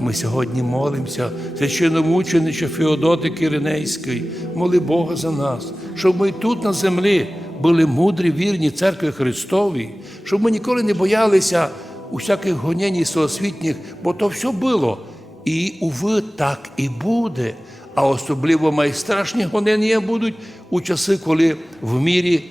Ми сьогодні молимося, священномученича Феодоти Киринейської, моли Бога за нас, щоб ми тут на землі були мудрі, вірні церкви Христовій, щоб ми ніколи не боялися усяких гонень соосвітніх, бо то все було. І, уви, так і буде. А особливо найстрашні гонення будуть у часи, коли в мірі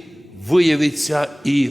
виявиться і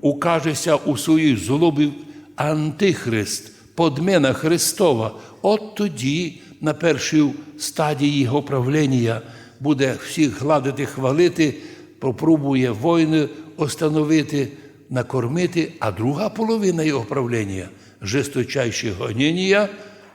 укажеться у своїй злобі Антихрист, подмена Христова. От тоді, на першій стадії його правління, буде всіх гладити, хвалити, попробує воїни остановити, накормити, а друга половина його правління жесточайші гоніння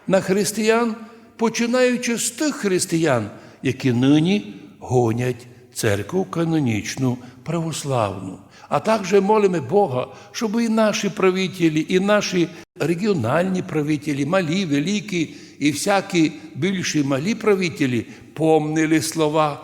на християн, починаючи з тих християн, які нині гонять церкву канонічну православну. А також молимо Бога, щоб і наші правителі, і наші регіональні правителі, малі, великі, і всякі більші малі правителі помнили слова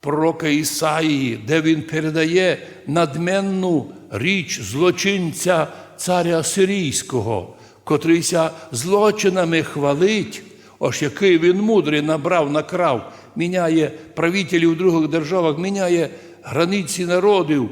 пророка Ісаїї, де він передає надменну річ злочинця царя Сирійського, котрийся злочинами хвалить, ось який він мудрий набрав, накрав, міняє правителів в других державах, міняє границі народів,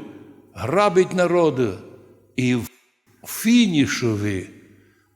грабить народи. І фінішові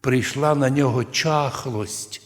прийшла на нього чахлость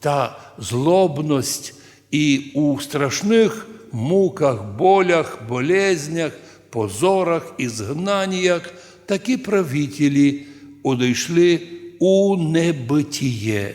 та злобність і у страшних муках, болях, болезнях, позорах і згнаннях такі правителі одійшли у небитіє.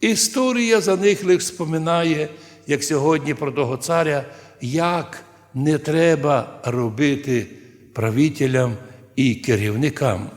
Історія за них лише споминає, як сьогодні про того царя, як не треба робити правителям і керівникам.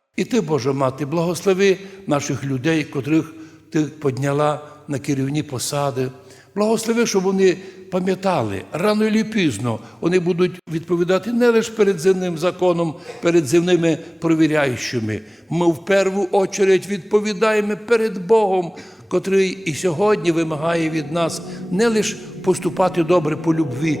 І ти, Божа мати, благослови наших людей, котрих ти підняла на керівні посади. Благослови, щоб вони пам'ятали, рано і пізно вони будуть відповідати не лише перед земним законом, перед земними провіряючими. Ми в першу очередь відповідаємо перед Богом, котрий і сьогодні вимагає від нас не лише поступати добре по любві,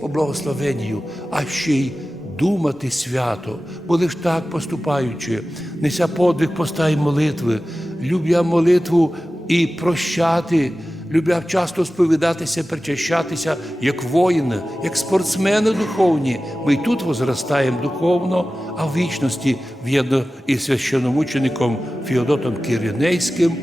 по благословенню, а ще й думати свято, бо лиш так поступаючи, неся подвиг поста й молитви, любя молитву і прощати, любя часто сповідатися, причащатися, як воїни, як спортсмени духовні. Ми й тут возростаємо духовно, а в вічності в'єдно із священомучеником Феодотом Киринейським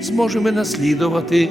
зможемо наслідувати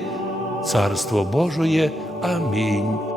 Царство Божоє. Амінь.